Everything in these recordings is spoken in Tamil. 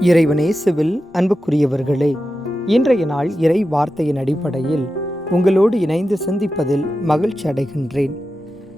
இறைவனேசுவில் அன்புக்குரியவர்களே இன்றைய நாள் இறை வார்த்தையின் அடிப்படையில் உங்களோடு இணைந்து சிந்திப்பதில் மகிழ்ச்சி அடைகின்றேன்.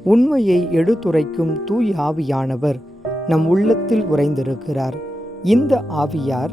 உண்மையை எடுத்துரைக்கும் தூய் ஆவியானவர் நம் உள்ளத்தில் உறைந்திருக்கிறார். இந்த ஆவியார்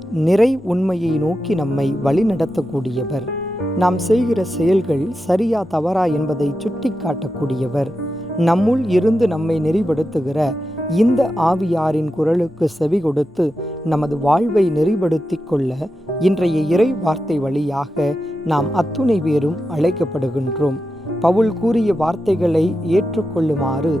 நிறை உண்மையை நோக்கி நம்மை வழிநடத்தக்கூடியவர். நாம் செய்கிற செயல்கள் சரியா தவறா என்பதை சுட்டிக்காட்டக்கூடியவர். நம்முள் இருந்து நம்மை நெறிப்படுத்துகிற இந்த ஆவியாரின் குரலுக்கு செவி கொடுத்து நமது வாழ்வை நெறிப்படுத்தி கொள்ள இன்றைய இறை வார்த்தை வழியாக நாம் அத்துணை பேரும் அழைக்கப்படுகின்றோம். பவுல் கூறிய வார்த்தைகளை ஏற்றுக்கொள்ளுமாறு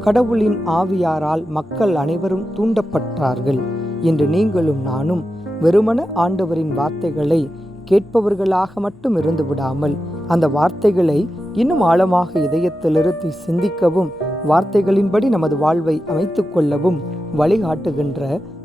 கடவுளின் ஆவியாரால் மக்கள் அனைவரும் தூண்டப்பட்டார்கள். என்று நீங்களும் நானும் வெறுமன ஆண்டவரின் வார்த்தைகளை கேட்பவர்களாக மட்டும் இருந்து விடாமல் அந்த வார்த்தைகளை இன்னும் ஆழமாக இதயத்திலிருத்தி சிந்திக்கவும் வார்த்தைகளின்படி நமது வாழ்வை அமைத்து கொள்ளவும் வழிகாட்டுகின்ற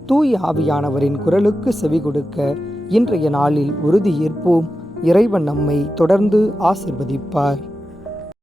தூய் ஆவியானவரின் குரலுக்கு செவி கொடுக்க இன்றைய நாளில் உறுதி ஏற்போம் இறைவன் நம்மை தொடர்ந்து ஆசிர்வதிப்பார்.